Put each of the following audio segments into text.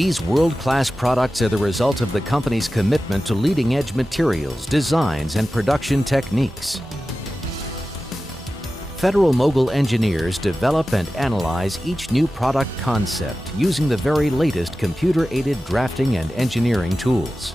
These world-class products are the result of the company's commitment to leading-edge materials, designs, and production techniques. Federal-Mogul engineers develop and analyze each new product concept using the very latest computer-aided drafting and engineering tools.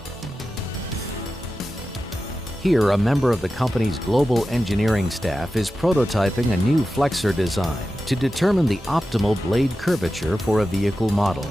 Here, a member of the company's global engineering staff is prototyping a new flexor design to determine the optimal blade curvature for a vehicle model.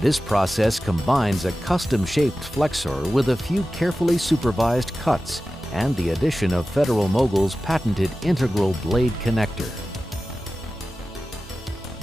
This process combines a custom-shaped flexor with a few carefully supervised cuts and the addition of Federal Mogul's patented integral blade connector.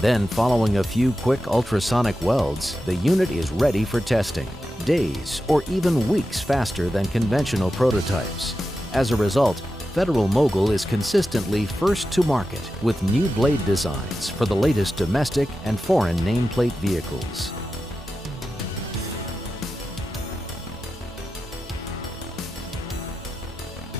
Then, following a few quick ultrasonic welds, the unit is ready for testing, days or even weeks faster than conventional prototypes. As a result, Federal Mogul is consistently first to market with new blade designs for the latest domestic and foreign nameplate vehicles.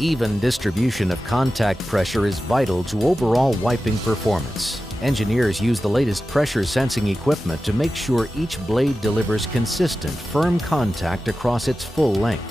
Even distribution of contact pressure is vital to overall wiping performance. Engineers use the latest pressure sensing equipment to make sure each blade delivers consistent, firm contact across its full length.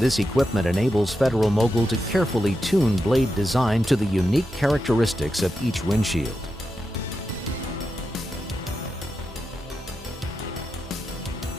This equipment enables Federal Mogul to carefully tune blade design to the unique characteristics of each windshield.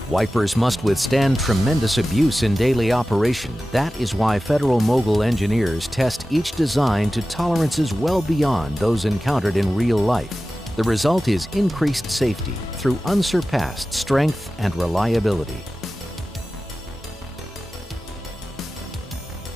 Wipers must withstand tremendous abuse in daily operation. That is why Federal Mogul engineers test each design to tolerances well beyond those encountered in real life. The result is increased safety through unsurpassed strength and reliability.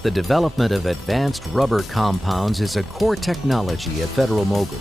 The development of advanced rubber compounds is a core technology at Federal Mogul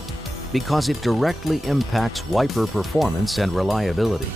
because it directly impacts wiper performance and reliability.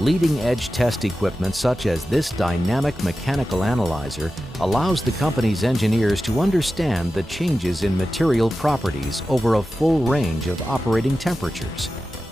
Leading-edge test equipment such as this dynamic mechanical analyzer allows the company's engineers to understand the changes in material properties over a full range of operating temperatures.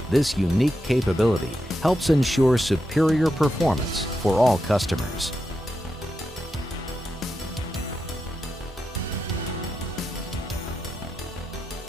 This unique capability helps ensure superior performance for all customers.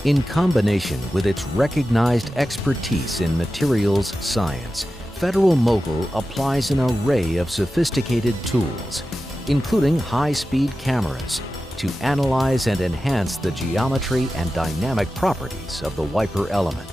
In combination with its recognized expertise in materials science, Federal Mogul applies an array of sophisticated tools, including high-speed cameras, to analyze and enhance the geometry and dynamic properties of the wiper element.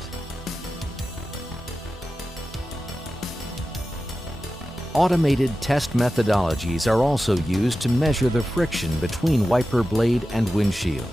Automated test methodologies are also used to measure the friction between wiper blade and windshield.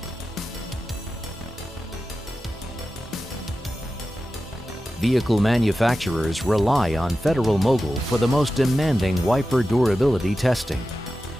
Vehicle manufacturers rely on Federal Mogul for the most demanding wiper durability testing.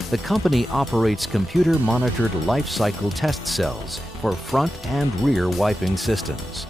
The company operates computer-monitored life cycle test cells for front and rear wiping systems.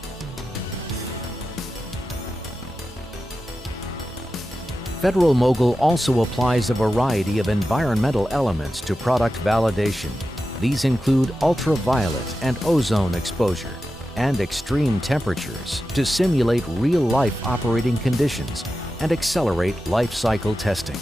Federal Mogul also applies a variety of environmental elements to product validation. These include ultraviolet and ozone exposure, and extreme temperatures to simulate real-life operating conditions and accelerate life cycle testing.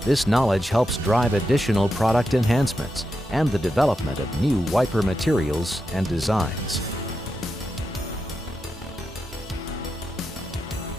This knowledge helps drive additional product enhancements and the development of new wiper materials and designs.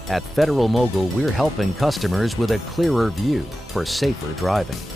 At Federal Mogul, we're helping customers with a clearer view for safer driving.